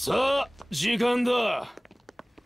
さあ時間だ。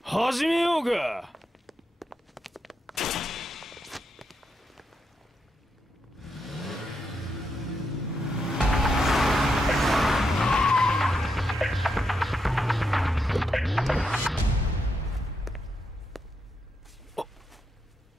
始めようか。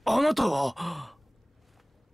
ああなたは？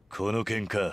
この喧嘩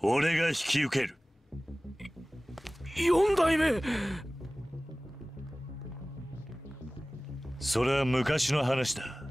俺が引き受ける。四代目。それは昔の話だ。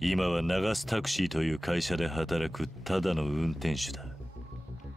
今は流すタクシーという会社で働くただの運転手だ。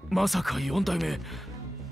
まさか四代目。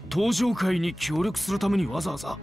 登場会に協力するためにわざわざ。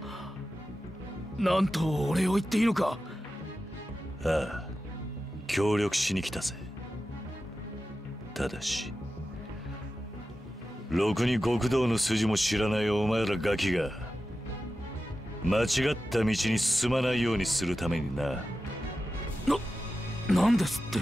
なんとお礼を言っていいのか。ああ協力しに来たぜ。ただしろくに極道の筋も知らないお前らガキが間違った道に進まないようにするためにな。な、なんですっ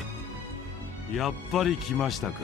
て？やっぱり来ましたか。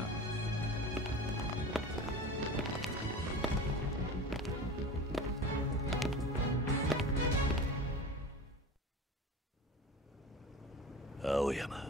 青山。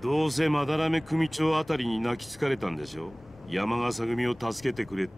どうせ斑目組長あたりに泣きつかれたんでしょ山笠組を助けてくれって。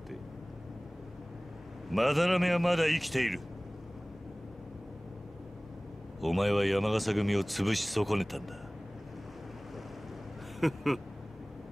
斑目はまだ生きている。お前は山笠組を潰し損ねたんだ。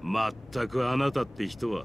まったくあなたって人は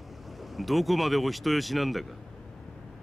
どこまでお人よしなんだか。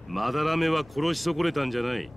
斑目は殺し損ねたんじゃない。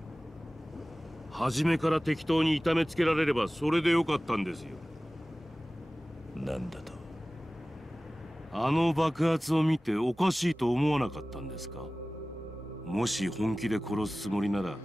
初めから適当に痛めつけられればそれでよかったんですよ。なんだと？あの爆発を見ておかしいと思わなかったんですか？もし本気で殺すつもりなら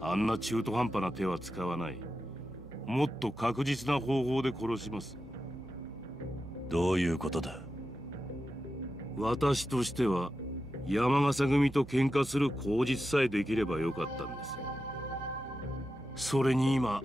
あんな中途半端な手は使わない。もっと確実な方法で殺します。どういうことだ？私としては山笠組と喧嘩する口実さえできればよかったんです。それに今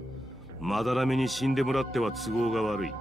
斑目に死んでもらっては都合が悪い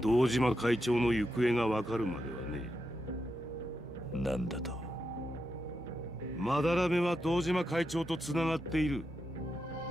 堂島会長の行方がわかるまではねなんだと？斑目は堂島会長とつながっている。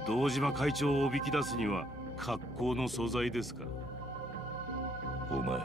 堂島会長をおびき出すには格好の素材ですから。お前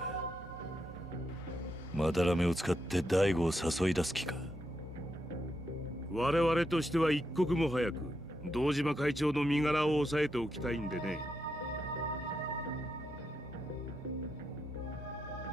斑目を使って大悟を誘い出す気か？我々としては一刻も早く堂島会長の身柄を押さえておきたいんでね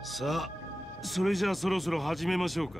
さあそれじゃあそろそろ始めましょうか。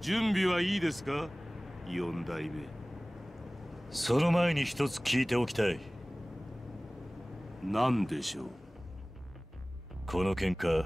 準備はいいですか？四代目。その前に一つ聞いておきたい。何でしょう？この喧嘩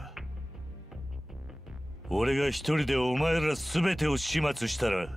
俺が一人でお前ら全てを始末したら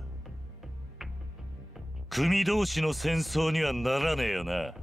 組同士の戦争にはならねえよな。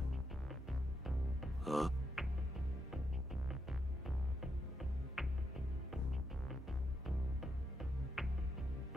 あ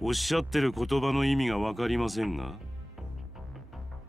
おっしゃってる言葉の意味が分かりませんが。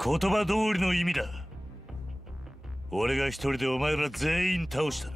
言葉通りの意味だ。俺が一人でお前ら全員倒したら。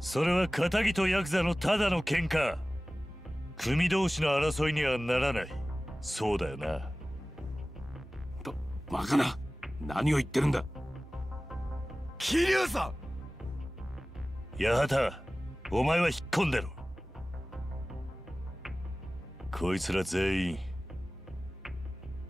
それは仇とヤクザのただの喧嘩。組同士の争いにはならない。そうだよな。ババカな何を言ってるんだ？桐生さ八幡お前は引っ込んでろこいつら全員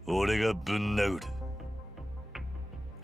俺がぶん殴る。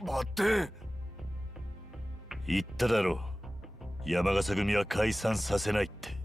ん待って。言っただろう。山笠組は解散させないって。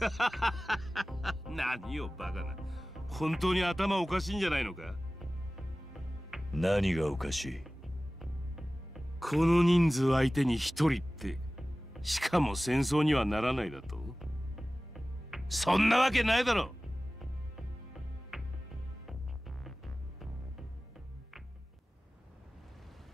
何をバカな。本当に頭おかしいんじゃないのか？何がおかしい？この人数相手に一人ってしかも戦争にはならないだと？そんなわけないだろ。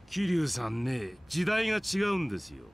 桐生さんね時代が違うんですよ。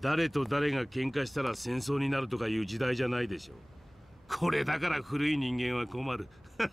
誰と誰が喧嘩したら戦争になるとかいう時代じゃないでしょこれだから古い人間は困る。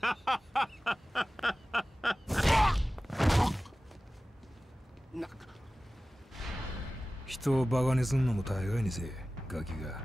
人をバカにすんのも大概にせえガキが。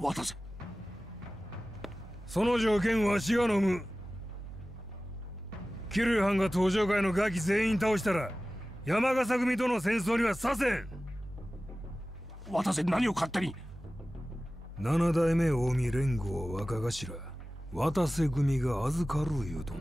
渡せ。その条件わしが飲むキルハンが登場会のガキ全員倒したら山笠組との戦争にはさせん。渡せ何を勝手に。七代目近江連合若頭。渡瀬組が預かる言うとね。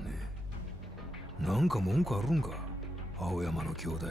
なんか文句あるんか青山の兄弟。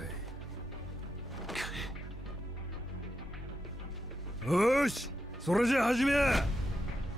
よしそれじゃ始め。や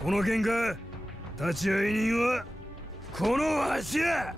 この喧嘩立ち会い人はこのわしや。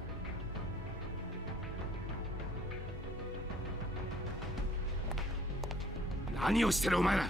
何をしてるお前ら。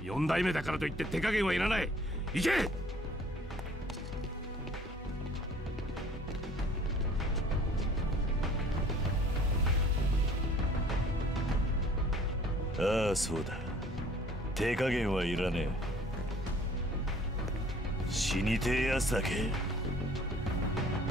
四代目だからといって手加減はいらない。行け。ああそうだ。手加減はいらねえ。死にてえやつだけ。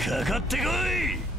かかってこい！